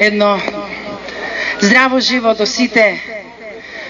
Едно здраво живо до сите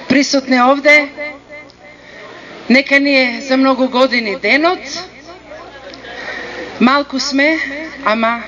присутни овде. Нека ни е за многу години денот. Малку сме, ама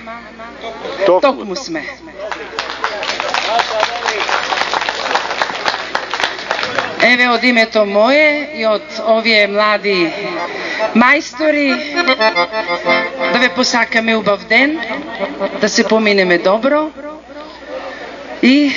токму сме. Еве од името мое и од овие млади мајстори да ве посакаме убав ден, да се поминеме добро и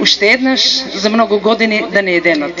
уште еднаш за многу години да не е денот.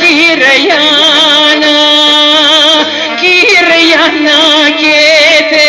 Kirayana, Kirayana, Kete.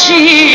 起。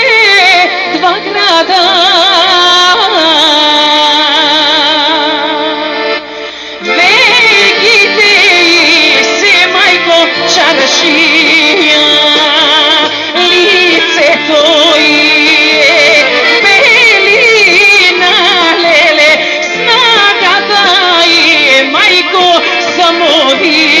你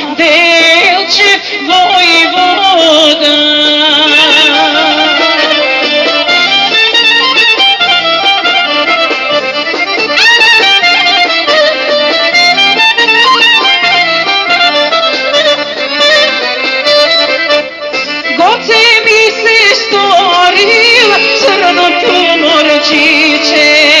Israel, será do tu mordice.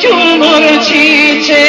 क्यों मुरझी छे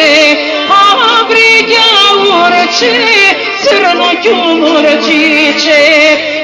आवरी क्या उरछे सिरनो क्यों मुरझी छे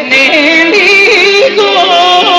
नेली गो